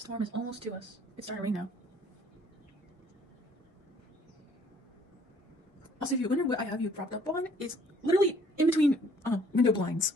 storm is almost to us. It's starting now. Also, if you wonder what I have you propped up on, it's literally in between uh, window blinds.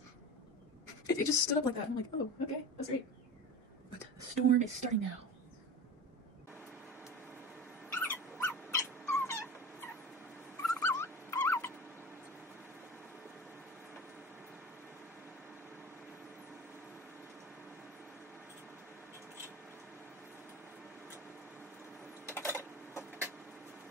it, it just stood up like that. I'm like, oh, okay, that's great. But the storm is starting now.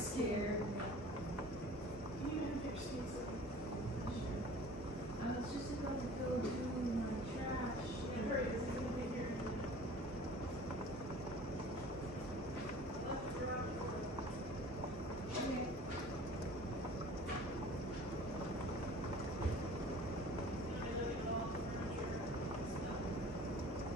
scared. You have your season. I was just about to go do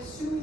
assume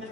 So,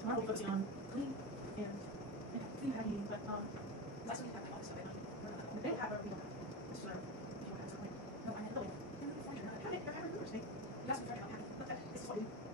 tomorrow we'll be focusing on clean and, clean happy, but, um, still need to have my office stuff. Need we don't have a, we have, you want to have something. No, I had have have hey.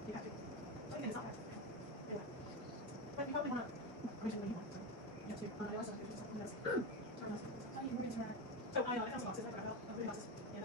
You have to. I'm just you have to, I also have to something else. Do you move into that? So, I, uh, boxes, I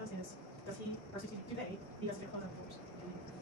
The only thing I ask sometimes is, does he, or excuse me, do they, he does get close up doors. It's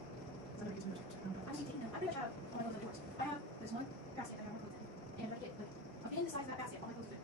another reason to check. I'm taking them. I pretty much have all my clothes in the. I have this one basket that I have my clothes in. And I get like a bin the size of that basket, all my clothes in.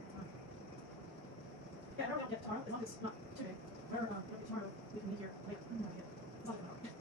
Yeah, I don't know yet tomorrow, as long as it's not too big. Or, uh, maybe tomorrow, we can meet here later. I'm not yet. It's not tomorrow.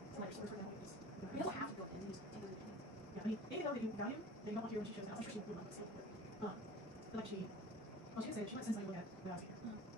It's like, so we're sort of having these. Don't have to go in. You just take those in. Yeah, I mean, anything though that you value, that you don't want to hear when she shows it, I'm sure she would want to see it. Um, but like she, well, she didn't say it, she might send somebody to look at I was here. Mm.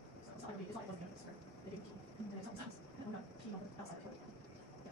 It's not it's not like notice for, they key. And then sometimes, I'm not keying on the outside it. Yeah.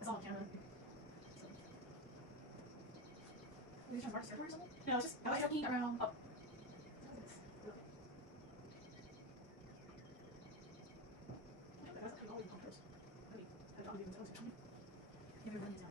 It's all on camera. So, You're trying to mark or something? no, just, I was joking around. Oh, the even you.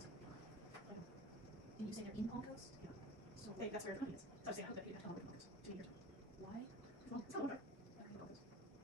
you say they're in Palm Coast? Yeah. So that's where the money is. So I say, I hope that you have to all the controls. Two years. why? Well, it's not over.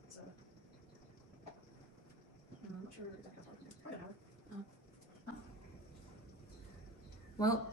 So, I'm not sure exactly how far it is. Probably an hour. Well,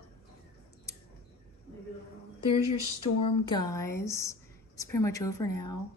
there's your storm, guys. It's pretty much over now.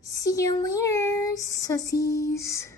See you later, sussies.